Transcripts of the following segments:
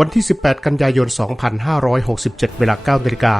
วันที่ 18 กันยายน 2567 เวลา9นาฬิกา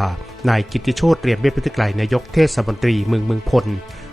นายกิติโชติเรียนเวชพิทไกลนายกเทศมนตรีเมืองเมืองพล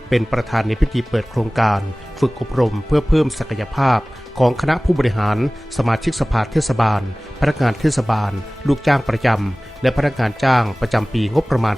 เป็นประธานในพิธีเปิดโครงการ ฝึกอบรมเพื่อเพิ่มศักยภาพ ของคณะผู้บริหาร สมาชิกสภาเทศบาล พนักงานเทศบาล ลูกจ้างประจำ และพนักงานจ้างประจำปีงบประมาณ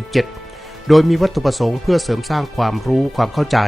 2567 โดยมีวัตถุประสงค์เพื่อเสริมสร้างความรู้ความเข้าใจ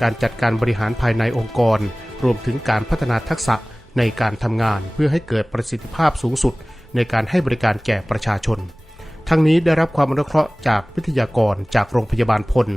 การจัดการบริหารภายในองค์กร รวมถึงการพัฒนาทักษะ ในการทำงานเพื่อให้เกิดประสิทธิภาพสูงสุด ในการให้บริการแก่ประชาชน ทั้งนี้ได้รับความอนุเคราะห์จากวิทยากรจากโรงพยาบาลพล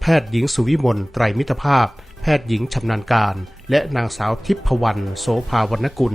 แพทย์หญิงสุวิมลไตรมิตรภาพ แพทย์หญิงชำนาญการ และนางสาวทิพวรรณโสภาวรรณกุล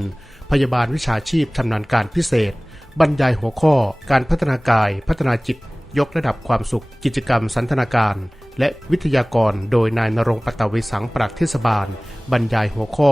พยาบาลวิชาชีพชำนาญการพิเศษ บรรยายหัวข้อ การพัฒนากายพัฒนาจิต ยกระดับความสุข กิจกรรมสันทนาการและวิทยากรโดยนายนรงค์ปตวิสังปลัดเทศบาล บรรยายหัวข้อ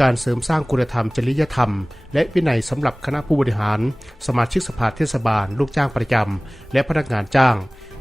การเสริมสร้างคุณธรรมจริยธรรม และวินัยสำหรับคณะผู้บริหาร สมาชิกสภาเทศบาล ลูกจ้างประจำ และพนักงานจ้าง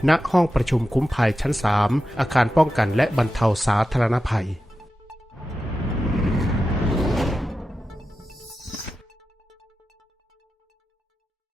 ณห้องประชุมคุ้มภัยชั้น 3 อาคารป้องกันและบรรเทาสาธารณภัย